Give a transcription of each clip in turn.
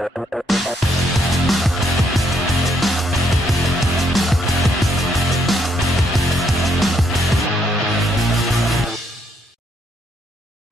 Thank you.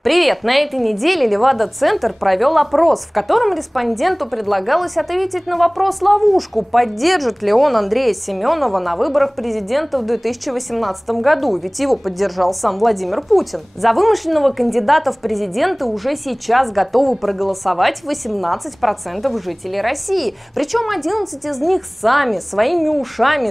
Привет! На этой неделе Левада-центр провел опрос, в котором респонденту предлагалось ответить на вопрос-ловушку, поддержит ли он Андрея Семенова на выборах президента в 2018 году, ведь его поддержал сам Владимир Путин. За вымышленного кандидата в президенты уже сейчас готовы проголосовать 18% жителей России. Причем 11 из них сами своими ушами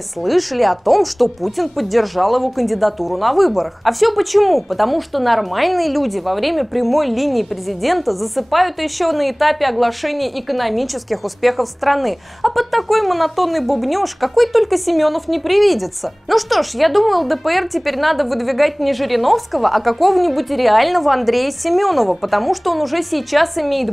слышали о том, что Путин поддержал его кандидатуру на выборах. А все почему? Потому что нормальные люди во время прямой линии президента засыпают еще на этапе оглашения экономических успехов страны. А под такой монотонный бубнеж какой только Семенов не привидится. Ну что ж, я думаю, ЛДПР теперь надо выдвигать не Жириновского, а какого-нибудь реального Андрея Семенова, потому что он уже сейчас имеет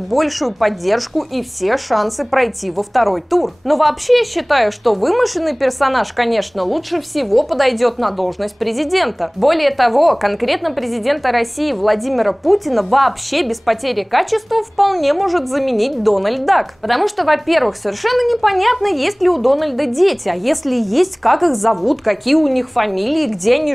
большую поддержку и все шансы пройти во второй тур. Но вообще я считаю, что вымышленный персонаж, конечно, лучше всего подойдет на должность президента. Более того, конкретно президента России Владимира Путина вообще без потери качества вполне может заменить Дональд Дак. Потому что, во-первых, совершенно непонятно, есть ли у Дональда дети, а если есть, как их зовут, какие у них фамилии, где они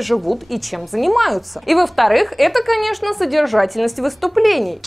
живут и чем занимаются. И во-вторых, это, конечно, содержательность выступлений.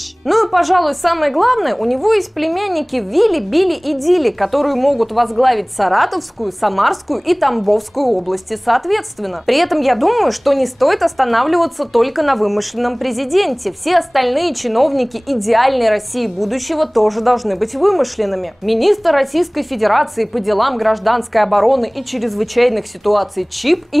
Ну и, пожалуй, самое главное, у него есть племянники Вилли, Билли и Дили, которые могут возглавить Саратовскую, Самарскую и Тамбовскую области соответственно. При этом я думаю, что не стоит останавливаться только на вымышленном президенте. Все остальные чиновники идеальной России будущего тоже должны быть вымышленными. Министр Российской Федерации по делам гражданской обороны и чрезвычайных ситуаций Чип и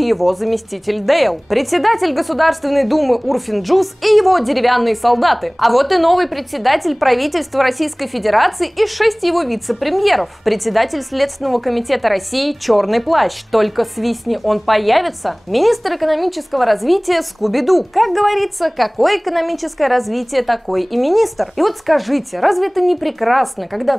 его заместитель Дейл. Председатель Государственной Думы Урфин Джус и его деревянные солдаты. А вот и новый председатель правительства Российской Федерации и шесть его вице-премьеров. Председатель Следственного комитета России Черный плащ. Только свистни он появится. Министр экономического развития Скуби-Ду. Как говорится, какое экономическое развитие, такой и министр. И вот скажите, разве это не прекрасно, когда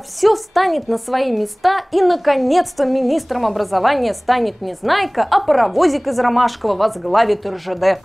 все станет на свои места и наконец-то министром образования станет не Знайка, а паровозик из Ромашкова возглавит РЖД.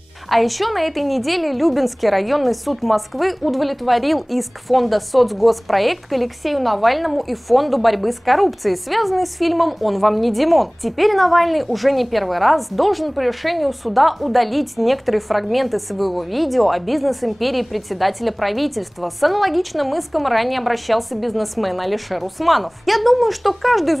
А еще на этой неделе Любинский районный суд Москвы удовлетворил иск фонда «Соцгоспроект» к Алексею Навальному и фонду борьбы с коррупцией, связанный с фильмом «Он вам не Димон». Теперь Навальный уже не первый раз должен по решению суда удалить некоторые фрагменты своего видео о бизнес-империи председателя правительства. С аналогичным иском ранее обращался бизнесмен Алишер Усманов. Я думаю, что каждый из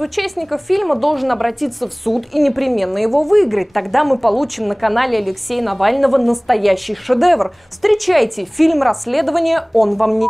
участников фильма должен обратиться в суд и непременно его выиграть. Тогда мы получим на канале Алексея Навального настоящий шедевр. Встречайте фильм расследования «Он вам не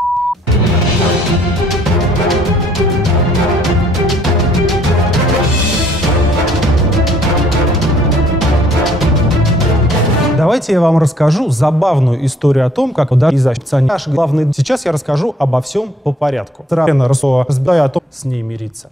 Давайте я вам расскажу забавную историю о том, как удар из наш главный. Сейчас я расскажу обо всем по порядку. Странно, разбирая о том, с ней мириться.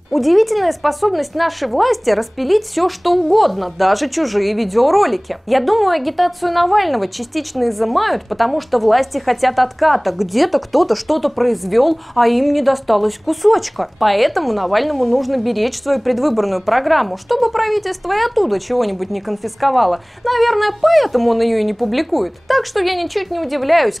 Удивительная способность нашей власти распилить все, что угодно, даже чужие видеоролики. Я думаю, агитацию Навального частично изымают, потому что власти хотят отката. Где-то кто-то что-то произвел, а им не досталось кусочка. Поэтому Навальному нужно беречь свою предвыборную программу, чтобы правительство и оттуда чего-нибудь не конфисковало. Наверное, поэтому он ее и не публикует. Так что я ничуть не удивляюсь,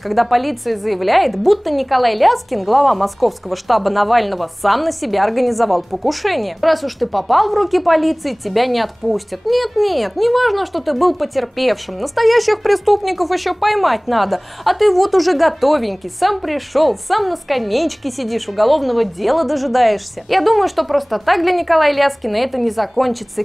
когда полиция заявляет, будто Николай Ляскин, глава московского штаба Навального, сам на себя организовал покушение покушение. Раз уж ты попал в руки полиции, тебя не отпустят. Нет-нет, не важно, что ты был потерпевшим. Настоящих преступников еще поймать надо. А ты вот уже готовенький, сам пришел, сам на скамеечке сидишь, уголовного дела дожидаешься. Я думаю, что просто так для Николая Ляскина это не закончится. И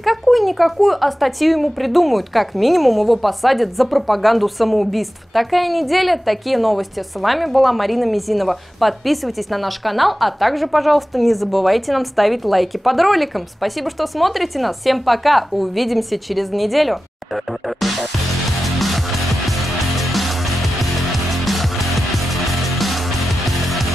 какую-никакую, а статью ему придумают. Как минимум его посадят за пропаганду самоубийств. Такая неделя, такие новости. С вами была Марина Мизинова. Подписывайтесь на наш канал, а также, пожалуйста, не забывайте нам ставить лайки под роликом. Спасибо, что смотрите нас. Всем пока. Увидимся через неделю.